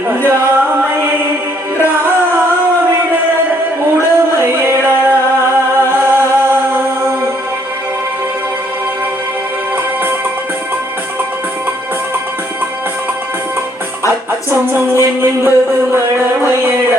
அஞ்சாமையை திராவிடர் உடமையிட அச்சம் என்பது மழமையிட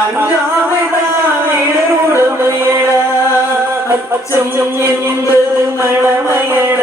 அஞ்சாமை திராவிடர் உடமையிட. அச்சம் என்பது மழமையிட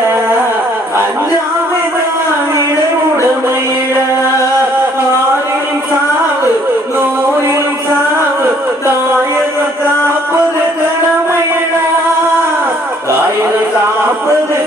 அஞ்சா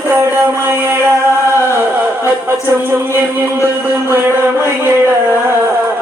கடமையடா அச்சம் என்பது மழமையடா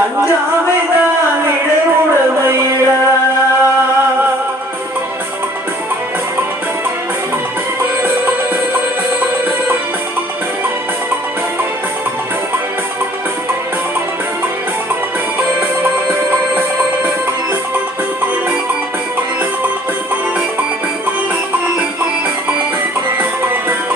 அஞ்சாமைதான் இடமுடமையடா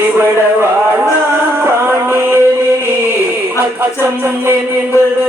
இசைபட வாழ்ந்தான் பாண்டியனே அச்சம் என்பது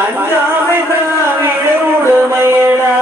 அஞ்சாமை திராவிட உடமையடா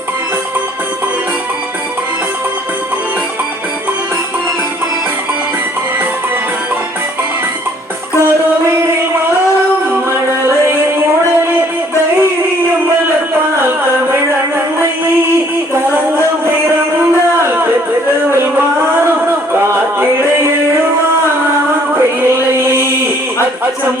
அச்சம்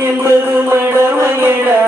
என்பது மடமையடா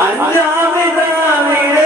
அஞ்சாமை திராவிட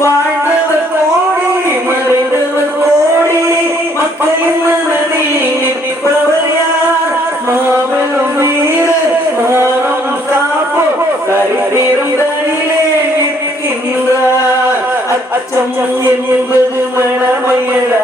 வாழ்ந்தவர் கோடி மறைந்தவர் கோடி மக்களின் அச்சம் என்பது மனமையடா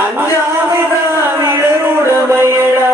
அஞ்சாமை தாவிடர் உடமையடா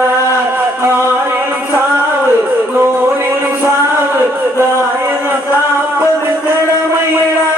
சாவு நோயில் சாவு தாயக காப்பது கடமையடா.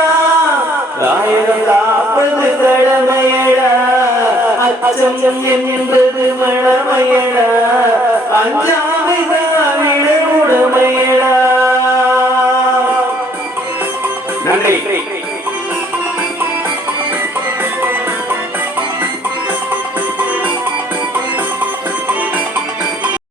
தாயக காப்பது கடமையடா. அச்சம் என்பது மழமையடா அஞ்சாமை